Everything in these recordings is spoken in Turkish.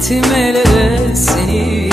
Seyretmelere seni.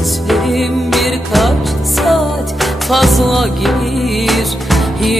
Özlerim birkaç saat fazla gelir.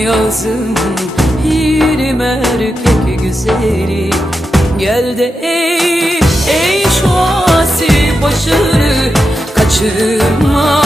Yazım yiğidim erkek güzeli. Gel de ey, ey şu asi başını kaçırma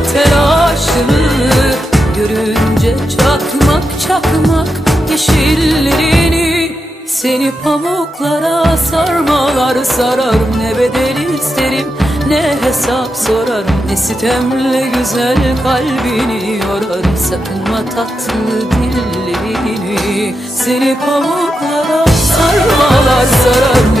çakmak çakmak yeşillerini Seni pamuklara sarmalar. Sararım Ne bedel isterim ne hesap sorarım Ne sitemle güzel kalbini yorarım Sakınma tatlı dillerini Seni pamuklara sarmalar. Sararım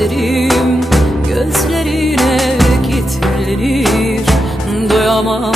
Gözlerim gözlerine kilitlenir Doyamam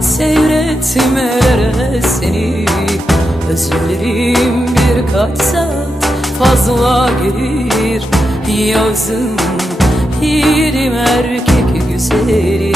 seyretmelere seni. Özlerim birkaç saat fazla gelir. Yazım yiğidim erkek güzeli.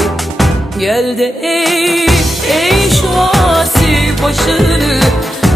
Gel de ey, ey şu asi başını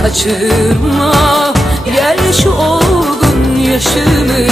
kaçırma. Gel şu olgun yaşını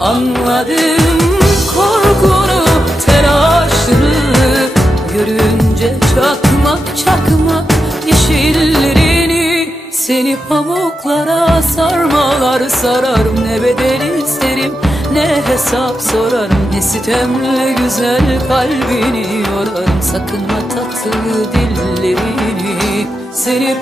Anladım korkunu telaşını. Görünce çakmak çakmak yeşillerini. Seni pamuklara sarmalar sararım Ne bedel isterim ne hesap sorarım. Ne sitemle güzel kalbini yorarım Sakınma tatlı dillerini. Seni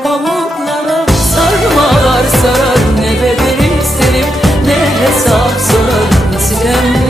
pamuklara sarmalar sararım Ne bedel isterim hesap sorarım Ne sitemle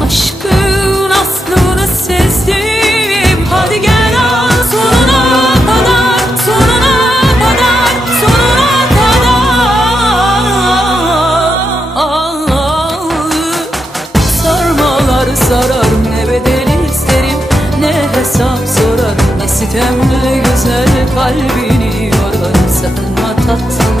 sitemle güzel kalbini yorarım Sakınma tatlı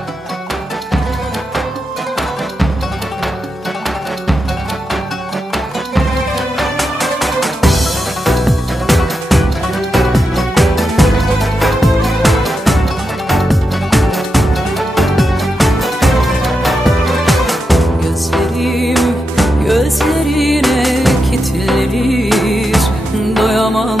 Doyamam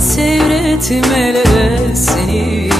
seyretmelere seni.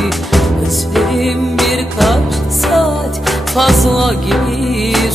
Özlerim birkaç saat fazla gelir.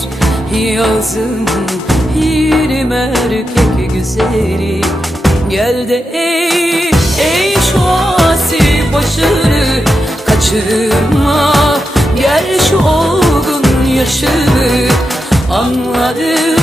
Yazım yiğidim erkek güzeli Gel de ey, ey şu asi başını kaçırma. Gel şu olgun yaşını Anladım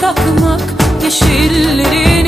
çakmak yeşillerini